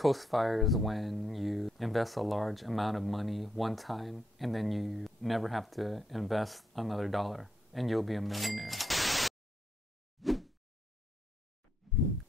Coast fire is when you invest a large amount of money one time and then you never have to invest another dollar and you'll be a millionaire.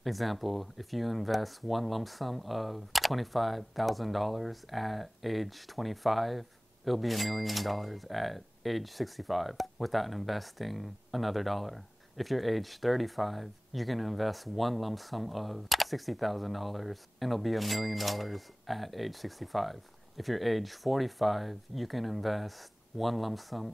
Example, if you invest one lump sum of $25,000 at age 25, it'll be a million dollars at age 65 without investing another dollar. If you're age 35, you can invest one lump sum of $60,000 and it'll be a million dollars at age 65. If you're age 45, you can invest one lump sum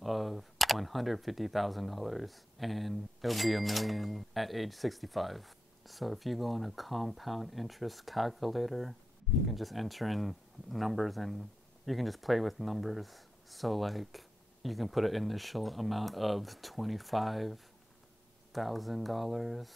of $150,000 and it'll be a million at age 65. So if you go on a compound interest calculator, you can just enter in numbers and you can just play with numbers. So like you can put an initial amount of $25,000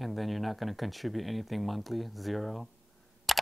and then you're not going to contribute anything monthly, zero.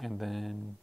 And then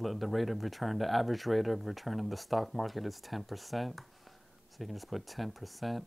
the rate of return, the average rate of return of the stock market is 10%. So you can just put 10%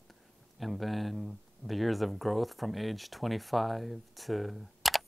and then the years of growth from age 25 to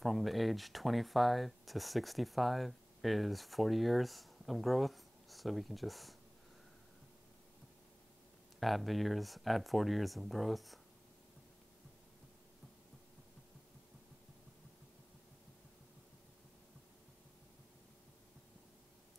from the age 25 to 65 is 40 years of growth so we can just add the years add 40 years of growth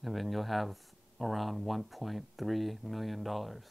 and then you'll have around 1.3 million dollars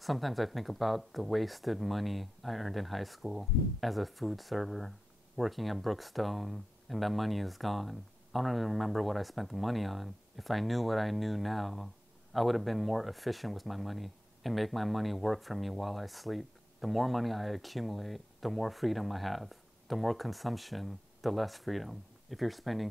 Sometimes I think about the wasted money I earned in high school as a food server, working at Brookstone, and that money is gone. I don't even remember what I spent the money on. If I knew what I knew now, I would have been more efficient with my money and make my money work for me while I sleep. The more money I accumulate, the more freedom I have. The more consumption, the less freedom. If you're spending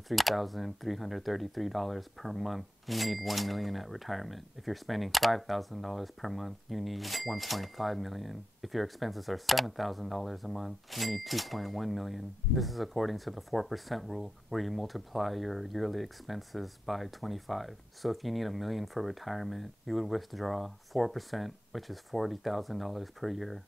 $3,333 per month, you need 1 million at retirement. If you're spending $5,000 per month, you need 1.5 million. If your expenses are $7,000 a month, you need 2.1 million. This is according to the 4% rule where you multiply your yearly expenses by 25. So if you need a million for retirement, you would withdraw 4%, which is $40,000 per year,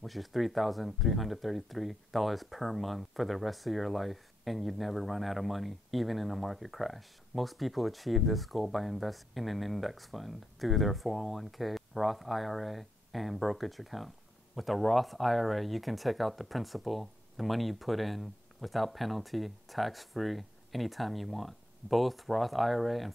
which is $3,333 per month for the rest of your life and you'd never run out of money, even in a market crash. Most people achieve this goal by investing in an index fund through their 401k, Roth IRA, and brokerage account. With a Roth IRA, you can take out the principal, the money you put in, without penalty, tax free, anytime you want. Both Roth IRA and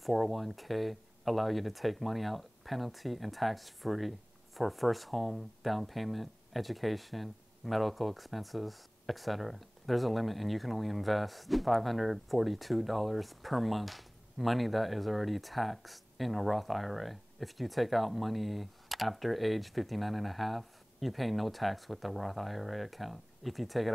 401k allow you to take money out penalty and tax free for first home, down payment, education, medical expenses, etc there's a limit and you can only invest $542 per month, money that is already taxed in a Roth IRA. If you take out money after age 59 and a half, you pay no tax with the Roth IRA account. If you take it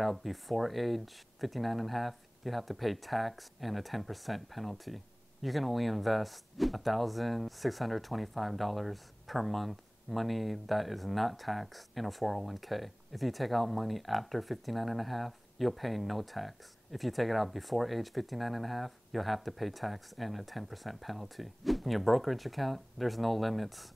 out before age 59 and a half, you have to pay tax and a 10% penalty. You can only invest $1,625 per month money that is not taxed in a 401k. If you take out money after 59 and a half, you'll pay no tax. If you take it out before age 59 and a half, you'll have to pay tax and a 10% penalty. In your brokerage account, there's no limits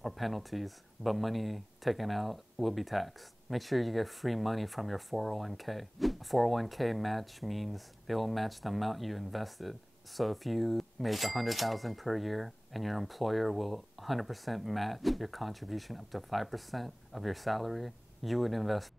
or penalties, but money taken out will be taxed. Make sure you get free money from your 401k. A 401k match means they will match the amount you invested. So if you make 100,000 per year and your employer will 100% match your contribution up to 5% of your salary, you would invest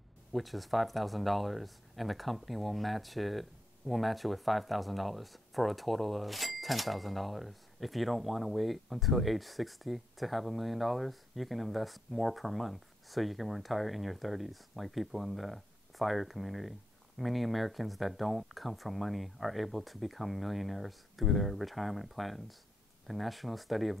which is $5,000 and the company will match it will match it with $5,000 for a total of $10,000. If you don't want to wait until age 60 to have a million dollars, you can invest more per month so you can retire in your 30s like people in the fire community. Many Americans that don't come from money are able to become millionaires through their retirement plans. The National Study of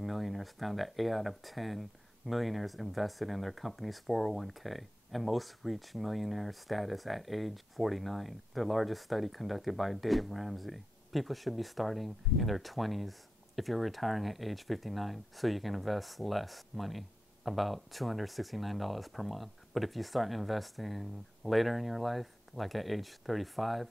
Millionaires found that 8 out of 10 millionaires invested in their company's 401k and most reach millionaire status at age 49, the largest study conducted by Dave Ramsey. People should be starting in their 20s if you're retiring at age 59 so you can invest less money, about $269 per month. But if you start investing later in your life, like at age 35,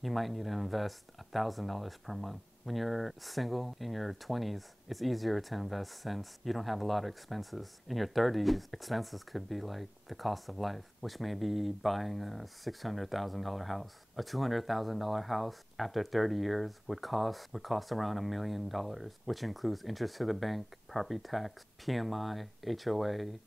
you might need to invest $1,000 per month. When you're single in your 20s, it's easier to invest since you don't have a lot of expenses. In your 30s, expenses could be like the cost of life, which may be buying a $600,000 house. A $200,000 house after 30 years would cost would cost around a million dollars, which includes interest to the bank, property tax, PMI, HOA,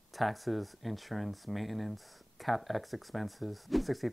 taxes, insurance, maintenance, CapEx expenses, $60,000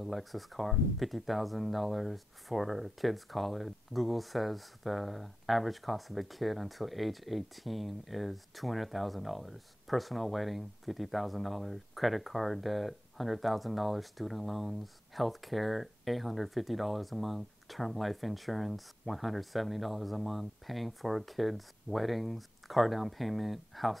Lexus car, $50,000 for kids' college. Google says the average cost of a kid until age 18 is $200,000. Personal wedding, $50,000. Credit card debt, $100,000 student loans. Healthcare, $850 a month term life insurance, $170 a month, paying for kids' weddings, car down payment, house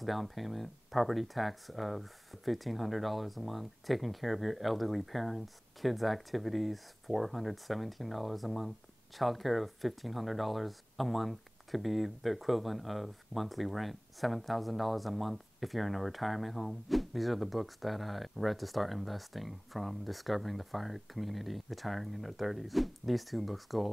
down payment, property tax of $1,500 a month, taking care of your elderly parents, kids' activities, $417 a month, childcare of $1,500 a month could be the equivalent of monthly rent, $7,000 a month if you're in a retirement home. These are the books that I read to start investing from discovering the fire community, retiring in their 30s. These two books go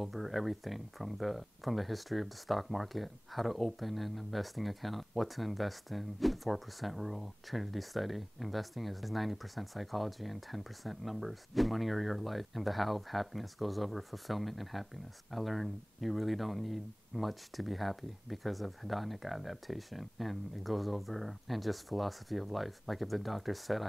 over everything from the from the history of the stock market, how to open an investing account, what to invest in, the 4% rule, Trinity study. Investing is 90% psychology and 10% numbers. Your money or your life and the how of happiness goes over fulfillment and happiness. I learned you really don't need much to be happy because of hedonic adaptation and it goes over and just philosophy of life. Like if the doctor said i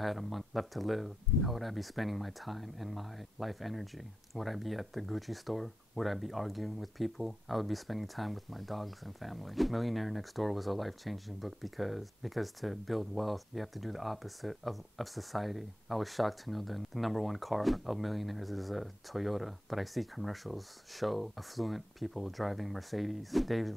had a month left to live how would i be spending my time and my life energy? Would i be at the gucci store would I be arguing with people? I would be spending time with my dogs and family. Millionaire Next Door was a life-changing book because because to build wealth, you have to do the opposite of, of society. I was shocked to know that the number one car of millionaires is a Toyota, but I see commercials show affluent people driving Mercedes. Dave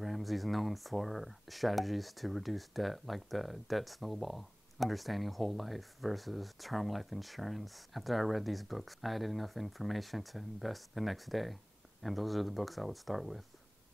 Ramsey's known for strategies to reduce debt like the debt snowball understanding whole life versus term life insurance. After I read these books, I had enough information to invest the next day. And those are the books I would start with.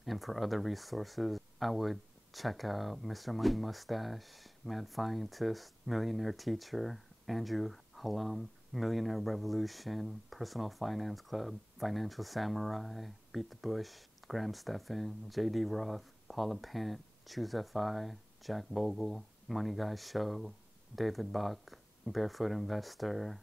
And for other resources, I would check out Mr. Money Mustache, Mad Fientist, Millionaire Teacher, Andrew Hallam, Millennial Revolution, Personal Finance Club, Financial Samurai, Beat the Bush, Graham Stephan, J.D. Roth, Paula Pant, Choose FI, Jack Bogle, Money Guy Show, David Bach, Barefoot Investor,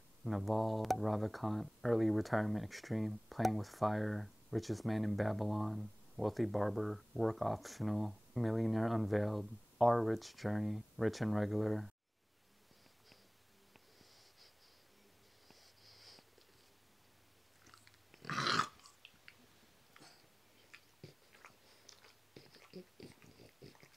Naval Ravikant, Early Retirement Extreme, Playing with Fire, Richest Man in Babylon, Wealthy Barber, Work Optional, Millionaire Unveiled, Our Rich Journey, Rich and Regular,